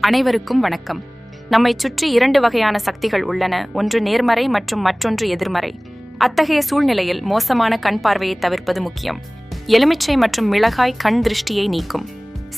அனைவருக்கும் வணக்கம். நம்மை சுற்றி இரண்டு வகையான சக்திகள் உள்ளன ஒன்று நேர்மறை மற்றும் மற்றொன்று எதிர்மறை. அத்தகைய சூழ்நிலையில் மோசமான கண் பார்வையை தவிர்ப்பது முக்கியம். எலுமிச்சை மற்றும் மிளகாய் கண் திருஷ்டியை நீக்கும்.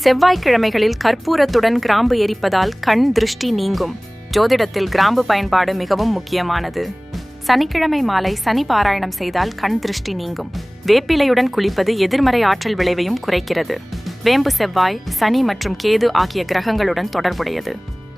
செவ்வாய்க்கிழமைகளில் கற்பூரத்துடன் கிராம்பு எரிப்பதால் கண் திருஷ்டி நீங்கும். ஜோதிடத்தில் கிராம்பு பயன்பாடு மிகவும் முக்கியமானது. சனிக்கிழமை மாலை சனி பாராயணம் செய்தால் கண் திருஷ்டி நீங்கும். வேப்பிலையுடன் குளிப்பது எதிர்மறை ஆற்றல் விளைவையும் குறைக்கிறது. வேம்பு செவ்வாய் சனி மற்றும் கேது ஆகிய கிரகங்களுடன் தொடர்புடையது.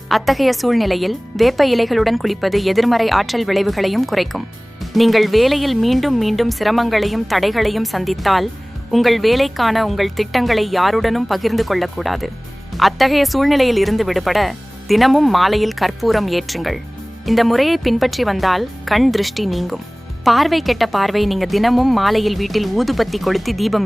அத்தகைய சூழ்நிலையில் வேப்ப இலைகளுடன் குளிப்பது எதிர்மறை ஆற்றல் விளைவுகளையும் குறைக்கும். நீங்கள் வேலையில் மீண்டும் மீண்டும் சிரமங்களையும் தடைகளையும் சந்தித்தால் உங்கள் வேலைக்கான உங்கள் திட்டங்களை யாருடனும் பகிர்ந்து கொள்ளக்கூடாது. அத்தகைய சூழ்நிலையில் இருந்து விடுபட தினமும் மாலையில் கற்பூரம் ஏற்றுங்கள். இந்த முறையை பின்பற்றி வந்தால் கண் திருஷ்டி நீங்கும். பார்வை கெட்ட பார்வை நீங்க தினமும் மாலையில் வீட்டில் ஊதுபத்தி கொளுத்தி தீபம்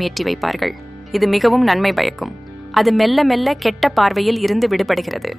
ஏற்றி வைப்பார்கள். இது மிகவும் நன்மை பயக்கும். அது மெல்ல மெல்ல கெட்ட பார்வையில் இருந்து விடுபடுகிறது.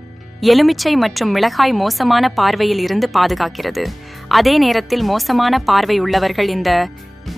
எலுமிச்சை மற்றும் மிளகாய் மோசமான பார்வையில் இருந்து பாதுகாக்கிறது. அதே நேரத்தில் மோசமான பார்வை உள்ளவர்கள் இந்த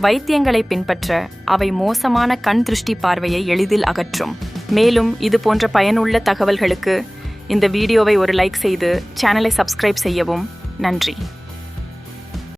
வைத்தியங்களை பின்பற்ற அவை மோசமான கண் திருஷ்டி பார்வையை எளிதில் அகற்றும். மேலும் இது போன்ற பயனுள்ள தகவல்களுக்கு இந்த வீடியோவை ஒரு லைக் செய்து சேனலை சப்ஸ்கிரைப் செய்யவும். நன்றி.